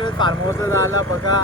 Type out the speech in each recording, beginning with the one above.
चाललोय फार्म हाऊसला जायला बघा.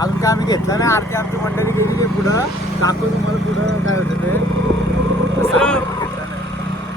अजून काय आम्ही घेतलं नाही आरती आमची मंडळी गेली ते पुढं. दाखवू तुम्हाला पुढं काय होतं ते.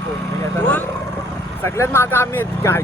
हो, मी आता नाही. सगळ्यात मागं आम्ही गाई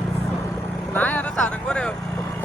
नाही अरे सारंगवर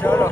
चलो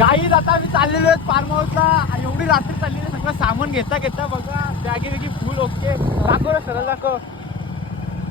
गाईज आता आम्ही चाललेलो आहेत फार्म हाऊसला एवढी रात्री चाललेली सगळं सामान घेता घेता बघा. बॅगी बिगी फुल ओके दाखव सरळ दाखव.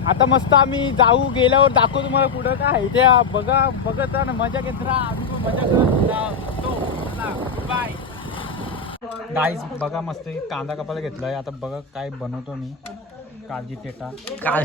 आता मस्त आम्ही जाऊ गेल्यावर दाखवू तुम्हाला पुढं काय. आहे ते बघा बघत राहा ना मजा घेत राहा. आम्ही पण मजा करत बाय गाईज बघा मस्त कांदा कापायला घेतलाय. आता बघा काय बनवतो मी. काळजी पेटा. काल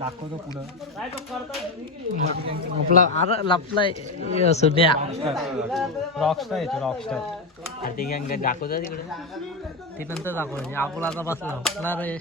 दाखवतो पुढं. आपला अरे लपलाय सुन्या. रॉकस्टार येतो रॉकस्टार दाखवता तिकडे. ते नंतर दाखवायचे आपला आता बसला. ना रे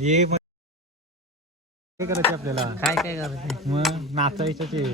हे मग काय करायचे आपल्याला? काय काय करायचं? मग नाचायचं ते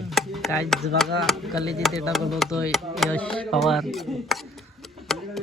काय बघा कलेची तेटा बनवतोय यश पवार.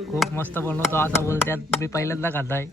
खूप मस्त बनवतो असा बोलत्यात मी पहिल्यांदा खाताय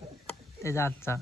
त्याच्या आजचा.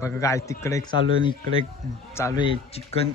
बघा काय तिकडे एक चालू आहे आणि इकडे एक चालू आहे. चिकन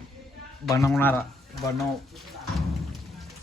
बनवणारा बनव.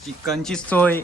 चिकनची सोय.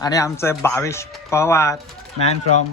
आणि आमचं आहे भावेश पवार मॅन फ्रॉम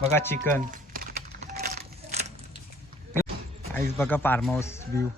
बघा चिकन. आईस बघा फार्म हाऊस व्ह्यू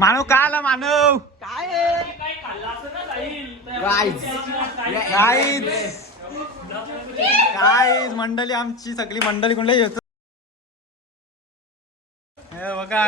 मानव का आला मानव? गाईज काय मंडळी आमची सगळी मंडळी कोणली येतो? बघा.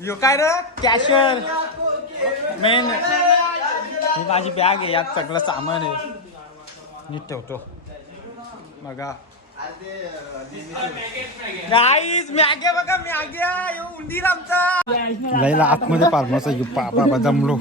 यो काय रे? कॅशर मेन. ही माझी बॅग आहे यात सगळं सामान आहे. नीट ठेवतो. बघा. गाईज मॅग्या बघा मॅग्या यो उंदीर आमचा. लईला आतमध्ये फार्मस आहे. बाबा जमलो.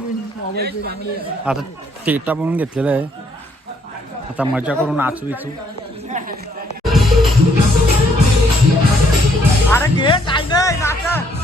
आता टेटा बनवून घेतलेला आहे. आता मजा करून नाचू इचू अरे घे काय नाही नाच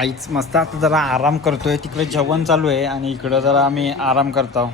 आईच मस्त आता जरा आराम करतोय तिकडे जेवण चालू आहे आणि इकडं जरा आम्ही आराम करतो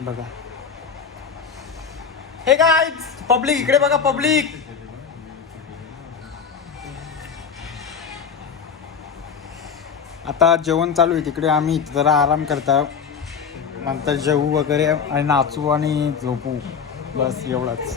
बघा. हे काय पब्लिक इकडे बघा पब्लिक आता जेवण चालू आहे तिकडे आम्ही जरा आराम करतो नंतर जेवू वगैरे आणि नाचू आणि झोपू. बस एवढंच.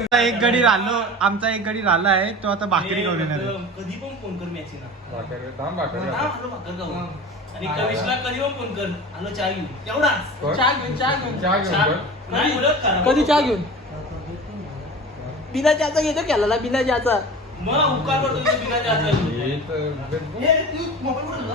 आता एक गडी राहिलो आमचा एक गडी राहिला आहे तो आता भाकरी घेऊन येणार आहे. कधी पण फोन कर आलो भाकर खाऊ. आणि कविशला कधी पण फोन कर. आलो चहा घेऊन. एवढाच चहा घेऊन चहा घेऊन. चहा चहा- नाही बोलत का? कधी चहा घेऊन? बिना चहाचा घेतो केला बिना चहाचा? मला उपकार करतो तुझ्या बिना चहाचा. हे, तू मोबाईल कुठं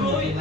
mobile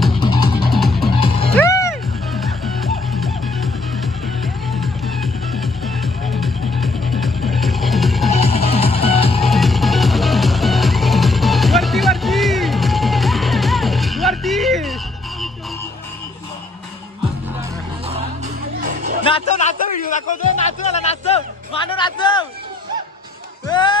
Natan, Natão, menino, Natão, Natan, Natan, mano, Natan!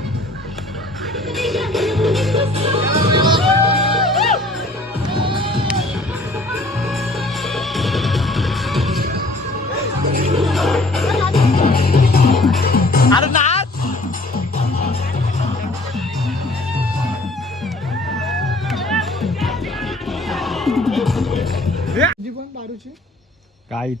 काहीच.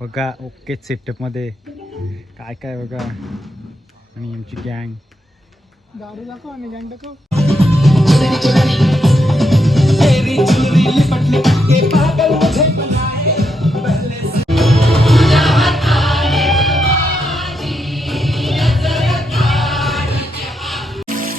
बघा ओके सेटअपमध्ये काय काय बघा. आणि आमची गँग. दारू दाखव आणि गँग दाखव.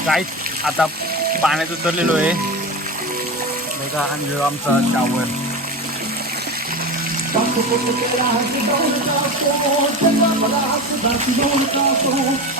काहीच आता पाण्यात उतरलेलो आहे. बघा आणि आमचा शावर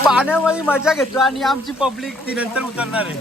पाण्यामध्ये मजा घेतो आणि आमची पब्लिक ती नंतर उतरणार आहे.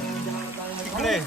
तिकडे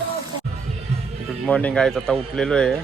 गुड मॉर्निंग आहेत आता उठलेलो आहे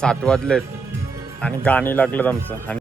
सात वाजलेत आणि गाणी लागलेत आमचं. आणि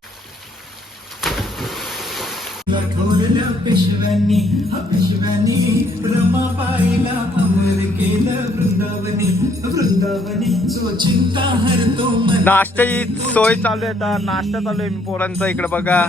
नाश्त्याची सोय चालू आहे आता. नाश्ता चालू आहे पोरांचा इकडे बघा.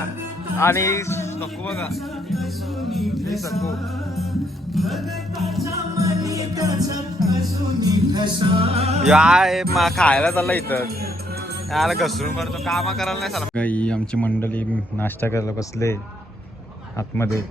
आणि सकू बघा. सकू. या मा खायला चालला इथं. याला घसरून करतो कामा करायला नाही चालला ही आमची मंडळी नाश्ता करायला बसले. आतमध्ये.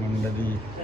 मंडळी.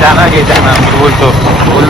जाना घे जाना मी बोलतो. बोल.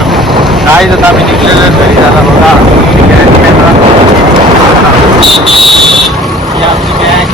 काय जात आम्ही निघलेलो घरी झाला बघा. ही आमची बॅग.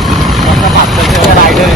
आता मागच्या रायडर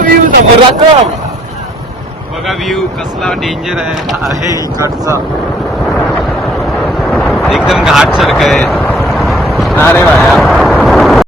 व्ह्यू समोर दाखव बघा. व्ह्यू कसला डेंजर आहे. आहे इकडचा. एकदम घाट सारखं आहे. अरे बाया.